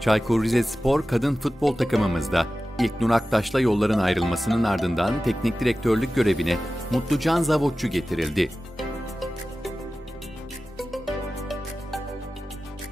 Çaykur Rizespor kadın futbol takımımızda İlknur Aktaş'la yolların ayrılmasının ardından teknik direktörlük görevine Mutlucan Zavotçu getirildi.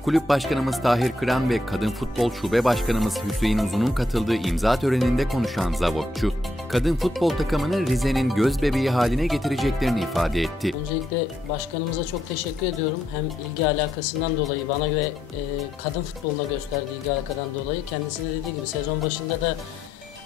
Kulüp Başkanımız Tahir Kıran ve Kadın Futbol Şube Başkanımız Hüseyin Uzun'un katıldığı imza töreninde konuşan Zavotçu, kadın futbol takımını Rize'nin göz bebeği haline getireceklerini ifade etti. Öncelikle başkanımıza çok teşekkür ediyorum. Hem ilgi alakasından dolayı bana göre e, kadın futboluna gösterdiği ilgi alakadan dolayı. Kendisine dediği gibi sezon başında da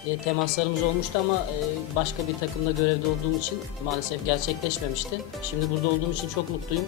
e, temaslarımız olmuştu ama e, başka bir takımda görevde olduğum için maalesef gerçekleşmemişti. Şimdi burada olduğum için çok mutluyum.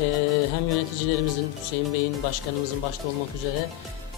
E, hem yöneticilerimizin, Hüseyin Bey'in, başkanımızın başta olmak üzere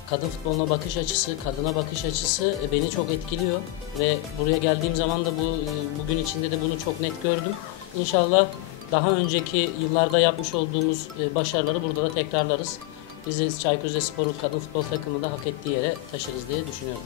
kadın futboluna bakış açısı, kadına bakış açısı e, beni çok etkiliyor ve buraya geldiğim zaman da bu e, bugün içinde de bunu çok net gördüm. İnşallah daha önceki yıllarda yapmış olduğumuz e, başarıları burada da tekrarlarız. Biz Çaykur Rizespor'un kadın futbol takımını da hak ettiği yere taşırız diye düşünüyorum.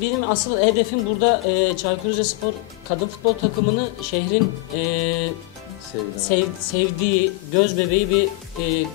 Benim asıl hedefim burada Çaykur Rizespor kadın futbol takımını şehrin sev, sevdiği, göz bebeği bir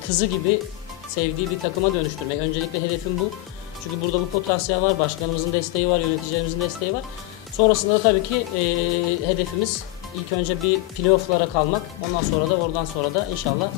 kızı gibi sevdiği bir takıma dönüştürmek. Öncelikle hedefim bu. Çünkü burada bu potansiyel var, başkanımızın desteği var, yöneticilerimizin desteği var. Sonrasında da tabii ki e, hedefimiz ilk önce bir playoff'lara kalmak. Ondan sonra da oradan sonra da inşallah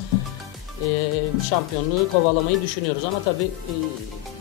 e, şampiyonluğu kovalamayı düşünüyoruz. Ama tabii e,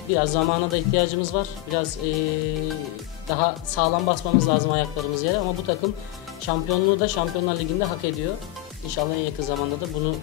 biraz zamana da ihtiyacımız var. Biraz e, daha sağlam basmamız lazım ayaklarımız yere. Ama bu takım şampiyonluğu da Şampiyonlar Ligi'nde hak ediyor. İnşallah en yakın zamanda da bunu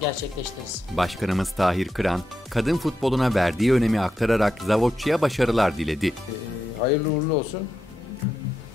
gerçekleştiririz. Başkanımız Tahir Kıran, kadın futboluna verdiği önemi aktararak Zavotçu'ya başarılar diledi. Ee, hayırlı uğurlu olsun.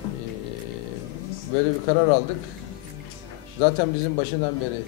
Ee, böyle bir karar aldık. Zaten bizim başından beri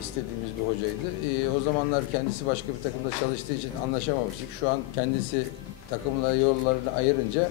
istediğimiz bir hocaydı. Ee, o zamanlar kendisi başka bir takımda çalıştığı için anlaşamamıştık. Şu an kendisi takımla yollarını ayırınca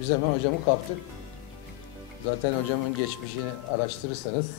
biz hemen hocamı kaptık. Zaten hocamın geçmişini araştırırsanız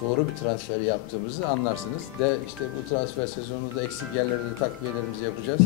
doğru bir transfer yaptığımızı anlarsınız. De işte bu transfer sezonunda eksik yerlerde takviyelerimizi yapacağız.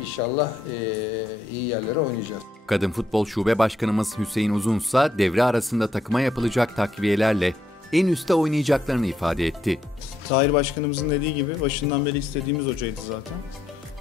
İnşallah e, iyi yerlere oynayacağız. Kadın Futbol Şube Başkanımız Hüseyin Uzunsa devre arasında takıma yapılacak takviyelerle en üste oynayacaklarını ifade etti. Tahir Başkanımızın dediği gibi başından beri istediğimiz hocaydı zaten.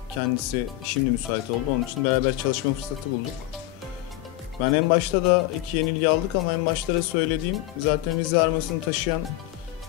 Kendisi şimdi müsait oldu. Onun için beraber çalışma fırsatı bulduk. Ben en başta da iki yenilgi aldık ama en başta da söylediğim zaten Rize armasını taşıyan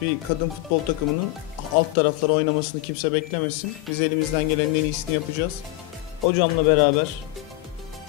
bir kadın futbol takımının alt taraflara oynamasını kimse beklemesin. Biz elimizden gelenin en iyisini yapacağız. Hocamla beraber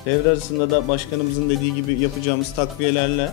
devre arasında da başkanımızın dediği gibi yapacağımız takviyelerle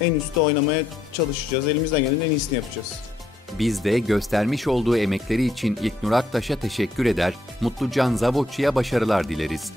en üstte oynamaya çalışacağız. Elimizden gelenin en iyisini yapacağız. Biz de göstermiş olduğu emekleri için İlknur Aktaş'a teşekkür eder, Mutlucan Zavotçu'ya başarılar dileriz.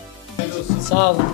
Sağ olun.